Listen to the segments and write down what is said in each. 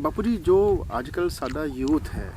ਬਾਪੂ ਜੀ ਜੋ ਅੱਜ ਕੱਲ ਸਾਡਾ ਯੂਥ ਹੈ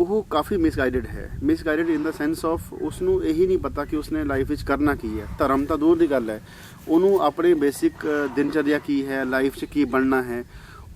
ਉਹ ਕਾਫੀ ਮਿਸਗਾਈਡਡ ਹੈ। Misguided in the sense of ਉਸ ਨੂੰ ਇਹੀ ਨਹੀਂ ਪਤਾ ਕਿ ਉਸਨੇ ਲਾਈਫ ਵਿੱਚ ਕਰਨਾ ਕੀ ਹੈ। ਧਰਮ ਤਾਂ ਦੂਰ ਦੀ ਗੱਲ ਹੈ। ਉਹਨੂੰ ਆਪਣੇ ਬੇਸਿਕ ਦਿਨਚਰਿਆ ਕੀ ਹੈ ਲਾਈਫ 'ਚ ਕੀ ਬਣਨਾ ਹੈ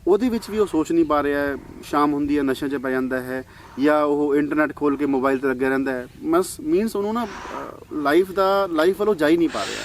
ਉਹਦੇ ਵਿੱਚ ਵੀ ਉਹ ਸੋਚ ਨਹੀਂ ਪਾ ਰਿਹਾ ਸ਼ਾਮ ਹੁੰਦੀ ਹੈ ਨਸ਼ਿਆਂ 'ਚ ਪੈ ਜਾਂਦਾ ਹੈ ਜਾਂ ਉਹ ਇੰਟਰਨੈਟ ਖੋਲ ਕੇ ਮੋਬਾਈਲ ਤੇ ਲੱਗਿਆ ਰਹਿੰਦਾ ਹੈ। ਮਸ ਮੀਨਸ ਉਹਨੂੰ ਨਾ ਲਾਈਫ ਦਾ ਲਾਈਫ ਵੱਲੋਂ ਜਾ ਹੀ ਨਹੀਂ ਪਾ ਰਿਹਾ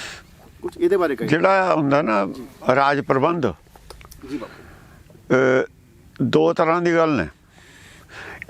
ਕੁਝ ਇਹਦੇ ਬਾਰੇ ਕਹੀ ਜਿਹੜਾ ਹੁੰਦਾ ਨਾ ਰਾਜ ਪ੍ਰਬੰਧ ਜੀ ਬਾਪੂ। ਦੋ ਤਰ੍ਹਾਂ ਦੀ ਗੱਲ ਨੇ।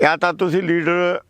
ਜਾਂ ਤਾਂ ਤੁਸੀਂ ਲੀਡਰ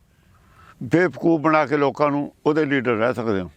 ਬੇਵਕੂਫ ਬਣਾ ਕੇ ਲੋਕਾਂ ਨੂੰ ਉਹਦੇ ਲੀਡਰ ਰਹਿ ਸਕਦੇ ਹੋ।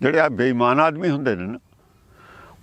ਜਿਹੜੇ ਆ ਬੇਈਮਾਨ ਆਦਮੀ ਹੁੰਦੇ ਨੇ ਨਾ,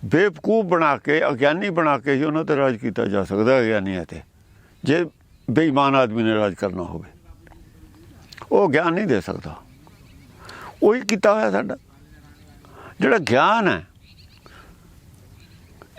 ਬੇਵਕੂਫ ਬਣਾ ਕੇ, ਅਗਿਆਨੀ ਬਣਾ ਕੇ ਹੀ ਉਹਨਾਂ ਤੇ ਰਾਜ ਕੀਤਾ ਜਾ ਸਕਦਾ ਹੈ ਅਗਿਆਨੀਆਂ ਤੇ ਜੇ ਬੇਈਮਾਨ ਆਦਮੀ ਨੇ ਰਾਜ ਕਰਨਾ ਹੋਵੇ, ਉਹ ਗਿਆਨ ਨਹੀਂ ਦੇ ਸਕਦਾ। ਉਹੀ ਕੀਤਾ ਹੋਇਆ ਸਾਡਾ। ਜਿਹੜਾ ਗਿਆਨ ਹੈ,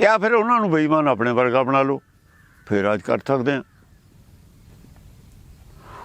ਜਾਂ ਫਿਰ ਉਹਨਾਂ ਨੂੰ ਬੇਈਮਾਨ ਆਪਣੇ ਵਰਗਾ ਬਣਾ ਲਓ, ਫਿਰ ਰਾਜ ਕਰ ਸਕਦੇ ਆ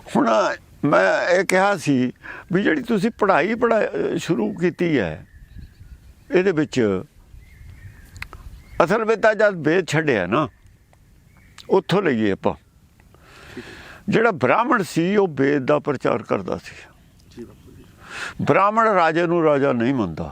ਹੁਣ ਮੈਂ ਇਹ ਕਿਹਾ ਸੀ ਵੀ ਜਿਹੜੀ ਤੁਸੀਂ ਪੜ੍ਹਾਈ ਪੜਾ ਸ਼ੁਰੂ ਕੀਤੀ ਹੈ, ਇਹਦੇ ਵਿੱਚ ਅਸਲ ਵਿੱਚ ਤਾਂ ਜਦ ਵੇਦ ਛੱਡਿਆ ਨਾ, ਉੱਥੋਂ ਲਈਏ ਆਪਾਂ। ਜਿਹੜਾ ਬ੍ਰਾਹਮਣ ਸੀ, ਉਹ ਵੇਦ ਦਾ ਪ੍ਰਚਾਰ ਕਰਦਾ ਸੀ। ਬ੍ਰਾਹਮਣ ਰਾਜੇ ਨੂੰ ਰਾਜਾ ਨਹੀਂ ਮੰਨਦਾ।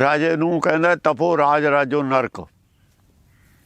ਰਾਜੇ ਨੂੰ ਕਹਿੰਦਾ, ਤਪੋ ਰਾਜ ਰਾਜੋ ਨਰਕ।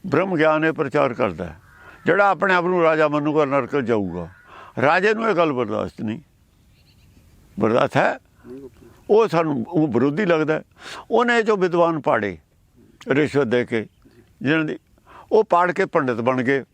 ਬ੍ਰਹਮ ਗਿਆਨ ਇਹ ਪ੍ਰਚਾਰ ਕਰਦਾ ਜਿਹੜਾ ਆਪਣੇ ਆਪ ਨੂੰ ਰਾਜਾ ਮੰਨੂਗਾ, ਨਰਕ ਜਾਊਗਾ। ਰਾਜੇ ਨੂੰ ਇਹ ਗੱਲ ਬਰਦਾਸ਼ਤ ਨਹੀਂ। ਬਰਦਾਸ਼ਤ ਹੈ? ਉਹ ਸਾਨੂੰ, ਉਹ ਵਿਰੋਧੀ ਲੱਗਦਾ ਉਹਨੇ ਜੋ ਵਿਦਵਾਨ ਪਾੜੇ, ਰਿਸ਼ਵਤ ਦੇ ਕੇ, ਜਿਹਨਾਂ ਦੀ, ਉਹ ਪਾੜ ਕੇ ਪੰਡਿਤ ਬਣ ਗਏ।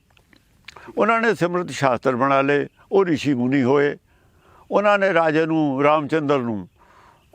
ਉਹਨਾਂ ਨੇ ਸਿਮਰਤ ਸ਼ਾਸਤਰ ਬਣਾ ਲਏ, ਉਹ ਰਿਸ਼ੀ ਮੁਨੀ ਹੋਏ। ਉਹਨਾਂ ਨੇ ਰਾਜੇ ਨੂੰ, ਰਾਮਚੰਦਰ ਨੂੰ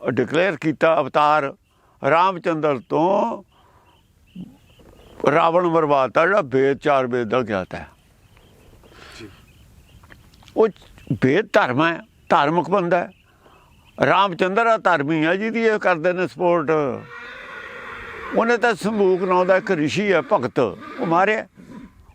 ਡਿਕਲੇਅਰ ਕੀਤਾ ਅਵਤਾਰ। ਰਾਮਚੰਦਰ ਤੋਂ ਰਾਵਣ ਮਰਵਾਤਾ ਜਿਹੜਾ ਵੇਦ, ਚਾਰ ਵੇਦ ਦਾ ਗਿਆਤਾ ਹੈ। ਉਹ ਵੇਦ ਧਰਮ ਹੈ, ਧਾਰਮਿਕ ਬੰਦਾ ਹੈ। ਰਾਮਚੰਦਰ ਆ ਧਰਮੀ ਹੈ ਜਿਹਦੀ ਇਹ ਕਰਦੇ ਨੇ ਸਪੋਰਟ ਉਹਨੇ ਤਾਂ ਸੰਭੂਕ ਨਾਂ ਦਾ ਇੱਕ ਰਿਸ਼ੀ ਹੈ ਭਗਤ। ਉਹ ਮਾਰਿਆ।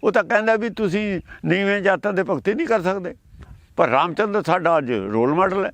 ਉਹ ਤਾਂ ਕਹਿੰਦਾ ਵੀ ਤੁਸੀਂ ਨੀਵੇਂ ਜਾਤਾਂ ਦੇ ਭਗਤੀ ਨਹੀਂ ਕਰ ਸਕਦੇ। ਪਰ ਰਾਮਚੰਦਰ ਸਾਡਾ ਅੱਜ ਰੋਲ ਮਾਡਲ ਹੈ।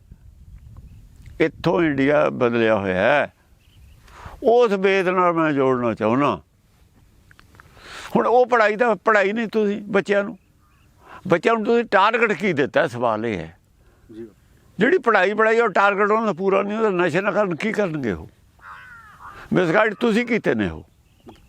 ਇੱਥੋਂ ਇੰਡੀਆ ਬਦਲਿਆ ਹੋਇਆ ਹੈ। ਉਸ ਵੇਦ ਨਾਲ ਮੈਂ ਜੋੜਨਾ ਚਾਹੁੰਦਾ। ਹੁਣ ਉਹ ਪੜ੍ਹਾਈ ਤਾਂ ਪੜ੍ਹਾਈ ਨਹੀਂ ਤੁਸੀਂ ਬੱਚਿਆਂ ਨੂੰ। ਬੱਚਿਆਂ ਨੂੰ ਤੁਸੀਂ ਟਾਰਗੇਟ ਕੀ ਦਿੱਤਾ? ਸਵਾਲ ਇਹ ਹੈ। ਜਿਹੜੀ ਪੜ੍ਹਾਈ ਪੜ੍ਹਾਈ ਉਹ ਟਾਰਗੇਟ ਉਹਨਾਂ ਦਾ ਪੂਰਾ ਨਹੀਂ ਉਹਦਾ ਨਸ਼ੇ ਨਾ ਕਰਨ ਕੀ ਕਰਨਗੇ ਉਹ? ਮਿਸਗਾਈਡ ਤੁਸੀਂ ਕੀਤੇ ਨੇ ਉਹ?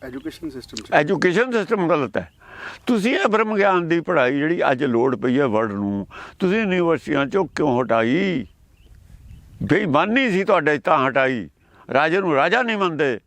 ਐਜੂਕੇਸ਼ਨ ਸਿਸਟਮ ਐਜੂਕੇਸ਼ਨ ਸਿਸਟਮ ਗਲਤ ਹੈ। ਤੁਸੀਂ ਇਹ ਬ੍ਰਹਮ ਗਿਆਨ ਦੀ ਪੜ੍ਹਾਈ ਜਿਹੜੀ ਅੱਜ ਲੋੜ ਪਈ ਹੈ ਵਰਡ ਨੂੰ ਤੁਸੀਂ ਯੂਨੀਵਰਸਿਟੀਆਂ ਚੋਂ ਕਿਉਂ ਹਟਾਈ? ਬੇਈਮਾਨੀ ਸੀ ਤੁਹਾਡੇ ਤਾਂ ਹਟਾਈ। ਰਾਜੇ ਨੂੰ ਰਾਜਾ ਨਹੀਂ ਮੰਨਦੇ।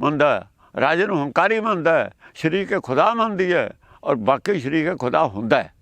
ਮੰਨਦਾ ਰਾਜੇ ਨੂੰ ਹੰਕਾਰੀ ਮੰਨਦਾ ਸ਼ਰੀਕ ਖੁਦਾ ਮੰਨਦੀ ਹੈ। ਔਰ ਬਾਕੀ ਸ਼ਰੀਕ ਖੁਦਾ ਹੁੰਦਾ ਹੈ।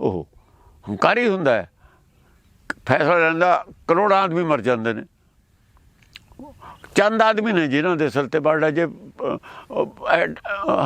ਉਹ ਹੰਕਾਰੀ ਹੁੰਦਾ ਹੈ। ਫੈਸਲਾ ਲੈਂਦਾ ਕਰੋੜਾਂ ਆਦਮੀ ਮਰ ਜਾਂਦੇ ਨੇ। ਚੰਦ ਆਦਮੀ ਨੇ ਜਿਨ੍ਹਾਂ ਦੇ ਸਿਰ ਤੇ ਬੜਾ ਜੇ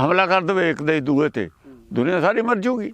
ਹਮਲਾ ਕਰ ਦੇਵੇ ਇੱਕ ਦੇ ਦੂਏ ਤੇ, ਦੁਨੀਆ ਸਾਰੀ ਮਰ ਜੂਗੀ।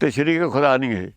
ਤੇ ਸ਼ਰੀਕ ਖੁਦਾ ਨਹੀਂ ਹੈ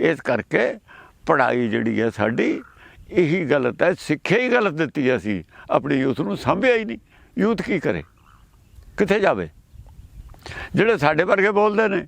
ਇਸ ਕਰਕੇ ਪੜ੍ਹਾਈ ਜਿਹੜੀ ਹੈ ਸਾਡੀ, ਇਹੀ ਗਲਤ ਹੈ, ਸਿੱਖਿਆ ਹੀ ਗਲਤ ਦਿੱਤੀ ਅਸੀਂ। ਆਪਣੀ ਯੂਥ ਨੂੰ ਸੰਭਿਆ ਹੀ ਨਹੀਂ। ਯੂਥ ਕੀ ਕਰੇ? ਕਿੱਥੇ ਜਾਵੇ? ਜਿਹੜੇ ਸਾਡੇ ਵਰਗੇ ਬੋਲਦੇ ਨੇ,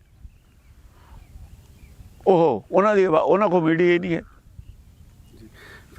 ਉਹ ਉਹਨਾਂ ਦੀ ਆਵਾ- ਉਹਨਾਂ ਕੋਲ ਮੀਡੀਆ ਹੀ ਨਹੀਂ ਹੈ।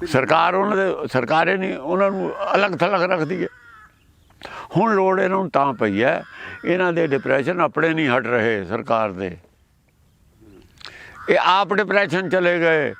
ਸਰਕਾਰ ਉਹਨਾਂ ਦੇ, ਸਰਕਾਰੇ ਨਹੀਂ, ਉਹਨਾਂ ਨੂੰ ਅਲੱਗ ਥਲੱਗ ਰੱਖਦੀ ਹੈ। ਹੁਣ ਲੋੜ ਇਹਨਾਂ ਨੂੰ ਤਾਂ ਪਈ ਹੈ, ਇਹਨਾਂ ਦੇ ਡਿਪਰੈਸ਼ਨ ਆਪਣੇ ਨਹੀਂ ਹਟ ਰਹੇ ਸਰਕਾਰ ਦੇ। ਇਹ ਆਪ ਡਿਪਰੈਸ਼ਨ ਚਲੇ ਗਏ।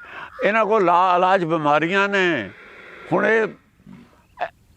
ਇਹਨਾਂ ਕੋਲ ਲਾ, ਇਲਾਜ ਬਿਮਾਰੀਆਂ ਨੇ। ਹੁਣ ਇਹ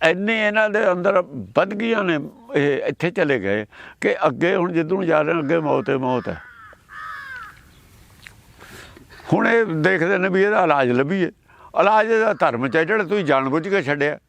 ਐ- ਇੰਨੇ ਇਹਨਾਂ ਦੇ ਅੰਦਰ ਵੱਧ ਗਈਆਂ ਨੇ, ਇਹ ਇੱਥੇ ਚਲੇ ਗਏ ਕਿ ਅੱਗੇ ਹੁਣ ਜਿੱਦੋਂ ਜਾ ਰਹੇ ਅੱਗੇ ਮੌਤ ਹੀ ਮੌਤ ਹੈ ਹੁਣ ਇਹ ਦੇਖਦੇ ਨੇ ਵੀ ਇਹਦਾ ਇਲਾਜ ਲੱਭੀਏ। ਇਲਾਜ ਦਾ ਧਰਮ ਚ ਹੈ, ਜਿਹੜਾ ਤੁਸੀਂ ਜਾਣਬੁੱਝ ਕੇ ਛੱਡਿਆ।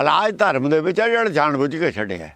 ਇਲਾਜ ਧਰਮ ਦੇ ਵਿੱਚ ਹੈ, ਜਿਹੜਾ ਜਾਣਬੁੱਝ ਕੇ ਛੱਡਿਆ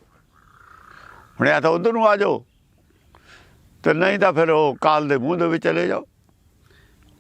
ਹੁਣ ਜਾਂ ਤਾਂ ਉਧਰ ਨੂੰ ਆ ਜਾਓ। ਤੇ ਨਹੀਂ ਤਾਂ ਫਿਰ ਉਹ ਕਾਲ ਦੇ ਮੂੰਹ ਦੇ ਵਿੱਚ ਚਲੇ ਜਾਓ।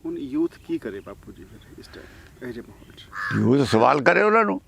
ਹੁਣ ਯੂਥ ਕੀ ਕਰੇ ਬਾਪੂ ਜੀ ਫਿਰ ਇਸ ਟਾਈਮ ਇਹ ਜੇ ਮਾਹੌਲ ਚ। ਯੂਥ ਸਵਾਲ ਕਰੇ ਉਹਨਾਂ ਨੂੰ।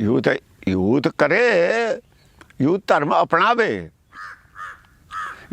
ਯੂਥ ਯੂਥ ਕਰੇ ਯੂਥ ਧਰਮ ਅਪਣਾਵੇ।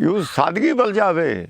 ਯੂਥ ਸਾਦਗੀ ਬਲ ਜਾਵੇ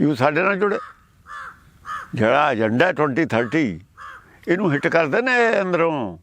ਯੂਥ ਸਾਡੇ ਨਾਲ ਜੁੜੇ। ਜਿਹੜਾ ਏਜੰਡਾ 2030 ਇਹਨੂੰ ਹਿੱਟ ਕਰਦੇ ਨੇ ਅੰਦਰੋਂ।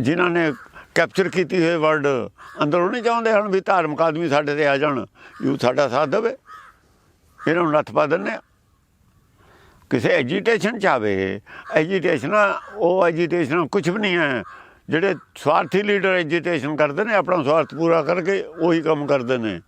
ਜਿਨ੍ਹਾਂ ਨੇ ਕੈਪਚਰ ਕੀਤੀ ਹੋਈ ਵਰਡ ਅੰਦਰੋਂ ਨਹੀਂ ਚਾਹੁੰਦੇ ਹਨ ਵੀ ਧਾਰਮਿਕ ਆਦਮੀ ਸਾਡੇ ਤੇ ਆ ਜਾਣ ਯੂਥ ਸਾਡਾ ਸਾਥ ਦੇਵੇ। ਇਹਨਾਂ ਨੂੰ ਨੱਥ ਪਾ ਦਿੰਦੇ ਆ ਕਿਸੇ ਐਜੀਟੇਸ਼ਨ ਚ ਆਵੇ। ਐਜੀਟੇਸ਼ਨ ਉਹ ਐਜੀਟੇਸ਼ਨ ਕੁਝ ਵੀ ਨਹੀਂ ਹੈ। ਜਿਹੜੇ ਸਵਾਰਥੀ ਲੀਡਰ ਐਜੀਟੇਸ਼ਨ ਕਰਦੇ ਨੇ ਆਪਣਾ ਸਵਾਰਥ ਪੂਰਾ ਕਰਕੇ ਉਹੀ ਕੰਮ ਕਰਦੇ ਨੇ।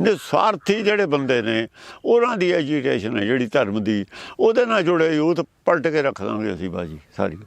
ਨੇ ਸਵਾਰਥੀ ਜਿਹੜੇ ਬੰਦੇ ਨੇ ਉਹਨਾਂ ਦੀ ਐਜੀਟੇਸ਼ਨ ਹੈ ਜਿਹੜੀ ਧਰਮ ਦੀ। ਉਹਦੇ ਨਾਲ ਜੁੜੇ ਯੂਥ ਪਲਟ ਕੇ ਰੱਖ ਦਾਂਗੇ ਅਸੀਂ ਬਾਜੀ ਸਾਰੀ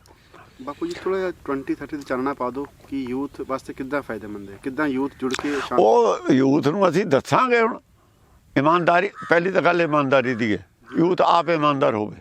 ਬਾਪੂ ਜੀ ਥੋੜਾ ਜਿਹਾ 20 30 ਤੇ ਚਾਨਣਾ ਪਾ ਦਿਓ ਕਿ ਯੂਥ ਵਾਸਤੇ ਕਿੱਦਾਂ ਫਾਇਦੇਮੰਦ ਹੈ ਕਿੱਦਾਂ ਯੂਥ ਜੁੜ ਕੇ ਉਹ ਯੂਥ ਨੂੰ ਅਸੀਂ ਦੱਸਾਂਗੇ ਹੁਣ। ਇਮਾਨਦਾਰੀ ਪਹਿਲੀ ਤਾਂ ਗੱਲ ਇਮਾਨਦਾਰੀ ਦੀ ਹੈ। ਯੂਥ ਆਪ ਇਮਾਨਦਾਰ ਹੋਵੇ।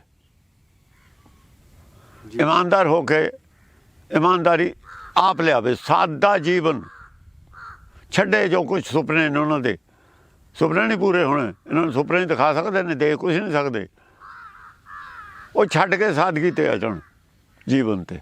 ਜੀ। ਇਮਾਨਦਾਰ ਹੋ ਕੇ ਇਮਾਨਦਾਰੀ ਆਪ ਲਿਆਵੇ। ਸਾਦਾ ਜੀਵਨ ਛੱਡੇ ਜੋ ਕੁਝ ਸੁਪਨੇ ਨੇ ਉਹਨਾਂ ਦੇ। ਸੁਪਨੇ ਨਹੀਂ ਪੂਰੇ ਹੋਣੇ। ਇਹਨਾਂ ਨੂੰ ਸੁਪਨੇ ਦਿਖਾ ਸਕਦੇ ਨੇ ਦੇ ਕੁਝ ਨਹੀਂ ਸਕਦੇ। ਉਹ ਛੱਡ ਕੇ ਸਾਦਗੀ ਤੇ ਜਾਣ ਜੀਵਨ ਤੇ।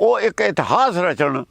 ਉਹ ਇੱਕ ਇਤਿਹਾਸ ਰਚਣ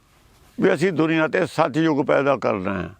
ਵੀ ਅਸੀਂ ਦੁਨੀਆ ਤੇ ਸਤਯੁਗ ਪੈਦਾ ਕਰਨਾ ਹੈ।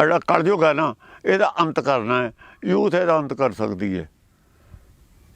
ਜਿਹੜਾ ਕਲਯੁਗ ਹੈ ਨਾ ਇਹਦਾ ਅੰਤ ਕਰਨਾ ਹੈ। ਯੂਥ ਇਹਦਾ ਅੰਤ ਕਰ ਸਕਦੀ ਹੈ।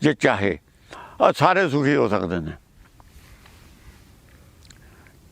ਜੇ ਚਾਹੇ ਆ ਸਾਰੇ ਸੁਖੀ ਹੋ ਸਕਦੇ ਨੇ।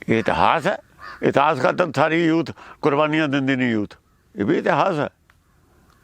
ਇਹ ਇਤਿਹਾਸ ਹੈ। ਇਤਿਹਾਸ ਤਾਂ ਸਾਰੀ ਯੂਥ ਕੁਰਬਾਨੀਆਂ ਦਿੰਦੀ ਨਹੀਂ ਯੂਥ ਇਹ ਵੀ ਇਤਿਹਾਸ ਹੈ।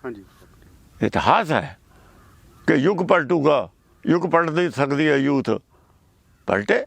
ਹਾਂਜੀ। ਇਤਿਹਾਸ ਹੈ ਕਿ ਯੁੱਗ ਪਲਟੂਗਾ। ਯੁੱਗ ਪਲਟ ਨਹੀਂ ਸਕਦੀ ਹੈ ਯੂਥ ਪਲਟੇ।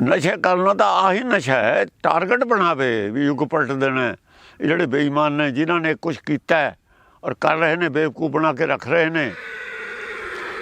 ਨਸ਼ੇ ਕਰਨਾ ਤਾਂ ਆਹੀ ਨਸ਼ਾ ਹੈ ਟਾਰਗੇਟ ਬਣਾਵੇ ਵੀ ਯੁੱਗ ਪਲਟ ਦੇਣਾ ਹੈ। ਇਹ ਜਿਹੜੇ ਬੇਈਮਾਨ ਨੇ ਜਿਨ੍ਹਾਂ ਨੇ ਕੁਝ ਕੀਤਾ ਹੈ ਔਰ ਕਰ ਰਹੇ ਨੇ ਬੇਵਕੂਫ ਬਣਾ ਕੇ ਰੱਖ ਰਹੇ ਨੇ।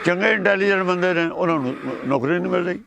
ਚੰਗੇ ਇੰਟੈਲੀਜੈਂਟ ਬੰਦੇ ਨੇ ਉਹਨਾਂ ਨੂੰ ਨੌਕਰੀ ਨਹੀਂ ਮਿਲ ਰਹੀ।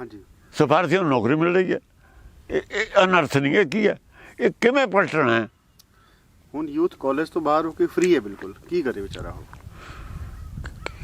ਹਾਂਜੀ। ਸਿਫਾਰਸ਼ੀਆਂ ਨੂੰ ਨੌਕਰੀ ਮਿਲ ਰਹੀ ਹੈ। ਇਹ ਇਹ ਅਨਰਥ ਨਹੀਂ ਹੈ ਕੀ ਹੈ? ਇਹ ਕਿਵੇਂ ਪਲਟਣਾ ਹੈ? ਹੁਣ ਯੂਥ ਕਾਲਜ ਤੋਂ ਬਾਹਰ ਹੋ ਕੇ ਫ੍ਰੀ ਹੈ ਬਿਲਕੁਲ। ਕੀ ਕਰੇ ਵਿਚਾਰਾ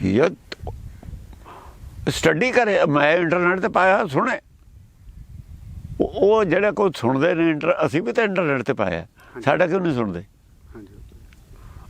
ਇਹ ਸਟੱਡੀ ਕਰੇ। ਮੈਂ ਇੰਟਰਨੈਟ ਤੇ ਪਾਇਆ ਸੁਣੇ ਉਹ ਜਿਹੜੇ ਕੋਈ ਸੁਣਦੇ ਨੇ ਇੰਟਰ ਅਸੀਂ ਵੀ ਤਾਂ ਇੰਟਰਨੈਟ ਤੇ ਪਾਇਆ। ਸਾਡਾ ਕਿਉਂ ਨਹੀਂ ਸੁਣਦੇ?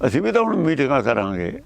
ਅਸੀਂ ਵੀ ਤਾਂ ਹੁਣ ਮੀਟਿੰਗਾਂ ਕਰਾਂਗੇ।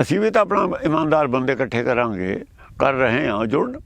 ਅਸੀਂ ਵੀ ਤਾਂ ਆਪਣਾ ਇਮਾਨਦਾਰ ਬੰਦੇ ਇਕੱਠੇ ਕਰਾਂਗੇ। ਕਰ ਰਹੇ ਹਾਂ ਜੁੜ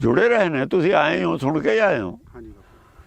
ਜੁੜੇ ਰਹੇ ਨੇ। ਤੁਸੀਂ ਆਏ ਹੋ ਸੁਣ ਕੇ ਆਏ ਹੋ।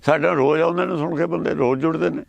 ਸਾਡਾ ਰੋਜ਼ ਆਉਂਦੇ ਨੇ ਸੁਣ ਕੇ ਬੰਦੇ ਰੋਜ਼ ਜੁੜਦੇ ਨੇ।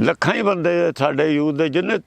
ਲੱਖਾਂ ਹੀ ਬੰਦੇ ਸਾਡੇ ਯੂਥ ਦੇ ਜਿੰਨੇ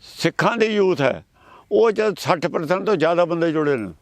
ਸਿੱਖਾਂ ਦੀ ਯੂਥ ਹੈ ਉਹ ਚ 60% ਤੋਂ ਜ਼ਿਆਦਾ ਬੰਦੇ ਜੁੜੇ ਨੇ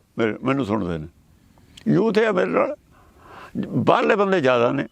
ਮੈਨੂੰ ਸੁਣਦੇ ਨੇ। ਯੂਥ ਹੈ ਮੇਰੇ ਨਾਲ। ਬਾਹਰਲੇ ਬੰਦੇ ਜ਼ਿਆਦਾ ਨੇ।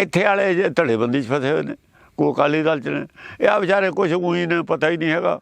ਇੱਥੇ ਵਾਲੇ ਜੇ ਧੜੇਬੰਦੀ 'ਚ ਫਸੇ ਹੋਏ ਨੇ ਕੋ ਅਕਾਲੀ ਦਲ 'ਚ ਨੇ। ਇਹ ਆ ਵਿਚਾਰੇ ਕੁਛ ਉਹੀ ਨੇ ਪਤਾ ਹੀ ਨਹੀਂ ਹੈਗਾ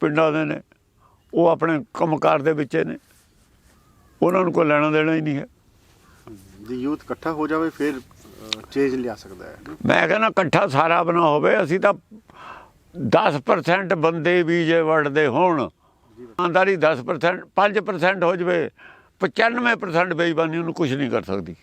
ਪਿੰਡਾਂ ਦੇ ਨੇ। ਉਹ ਆਪਣੇ ਕੰਮਕਾਰ ਦੇ ਵਿੱਚ ਨੇ। ਉਹਨਾਂ ਨੂੰ ਕੋਈ ਲੈਣਾ ਦੇਣਾ ਹੀ ਨਹੀਂ ਹੈ। ਜੇ ਯੂਥ ਇਕੱਠਾ ਹੋ ਜਾਵੇ ਫਿਰ ਚੇਂਜ ਲਿਆ ਸਕਦਾ ਹੈ। ਮੈਂ ਕਹਿੰਦਾ ਇਕੱਠਾ ਸਾਰਾ ਬਣਾ ਹੋਵੇ ਅਸੀਂ ਤਾਂ 10% ਬੰਦੇ ਵੀ ਜੇ ਵੜਦੇ ਹੋਣ ਇਮਾਨਦਾਰੀ 10% 5% ਹੋ ਜਵੇ 95% ਬੇਈਮਾਨੀ ਉਹਨੂੰ ਕੁਝ ਨਹੀਂ ਕਰ ਸਕਦੀ।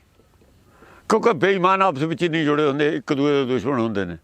ਕਿਉਂਕਿ ਬੇਈਮਾਨ ਆਪਸ ਵਿੱਚ ਨਹੀਂ ਜੁੜੇ ਹੁੰਦੇ ਇੱਕ ਦੂਏ ਦੇ ਦੁਸ਼ਮਣ ਹੁੰਦੇ ਨੇ।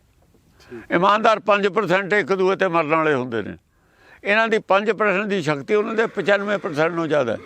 ਇਮਾਨਦਾਰ 5% ਇੱਕ ਦੂਏ ਤੇ ਮਰਨ ਵਾਲੇ ਹੁੰਦੇ ਨੇ। ਇਹਨਾਂ ਦੀ 5% ਦੀ ਸ਼ਕਤੀ ਉਹਨਾਂ ਦੇ 95% ਨਾਲੋਂ ਜ਼ਿਆਦਾ ਹੈ।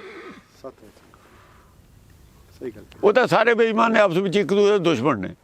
ਉਹ ਤਾਂ ਸਾਰੇ ਬੇਈਮਾਨ ਨੇ ਆਪਸ ਵਿੱਚ ਇੱਕ ਦੂਜੇ ਦੇ ਦੁਸ਼ਮਣ ਨੇ।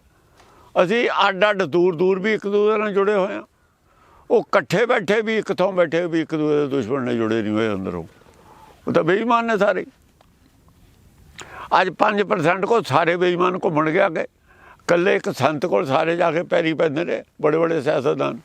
ਅਸੀਂ ਅੱਡ ਅੱਡ ਦੂਰ ਦੂਰ ਵੀ ਇੱਕ ਦੂਜੇ ਨਾਲ ਜੁੜੇ ਹੋਏ ਆ ਉਹ ਇਕੱਠੇ ਬੈਠੇ ਵੀ ਇੱਕ ਥਾਂ ਬੈਠੇ ਵੀ ਇੱਕ ਦੂਜੇ ਦੇ ਦੁਸ਼ਮਣ ਨਾਲ ਜੁੜੇ ਨਹੀਂ ਹੋਏ ਅੰਦਰੋਂ। ਉਹ ਤਾਂ ਬੇਈਮਾਨ ਨੇ ਸਾਰੇ। ਅੱਜ 5% ਕੋ ਸਾਰੇ ਬੇਈਮਾਨ ਘੁੰਮਣ ਗਿਆ ਗਏ ਕੱਲੇ ਇੱਕ ਸੰਤ ਕੋਲ ਸਾਰੇ ਜਾ ਕੇ ਪੈਰੀ ਪੈਂਦੇ ਨੇ ਬੜੇ ਬੜੇ ਸਿਆਸਤਦਾਨ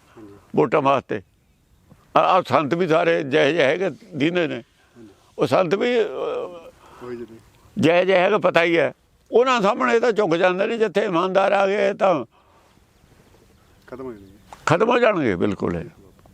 ਵੋਟਾਂ ਵਾਸਤੇ। ਆ ਸੰਤ ਵੀ ਸਾਰੇ ਜਿਹੇ ਜਿਹੇ ਹੈਗੇ ਦੀਨੇ ਨੇ। ਉਹ ਸੰਤ ਵੀ ਅਹ, ਕੋਈ ਜੀ ਨਹੀਂ। ਜੈ ਜੈ ਹੈਗਾ ਪਤਾ ਹੀ ਹੈ। ਉਹਨਾਂ ਸਾਹਮਣੇ ਤਾਂ ਝੁਕ ਜਾਂਦੇ ਨੇ ਜਿੱਥੇ ਇਮਾਨਦਾਰ ਆ ਗਏ ਤਾਂ ਖਤਮ ਹੋ ਹੋ ਜਾਣਗੇ ਬਿਲਕੁਲ। ਇਹ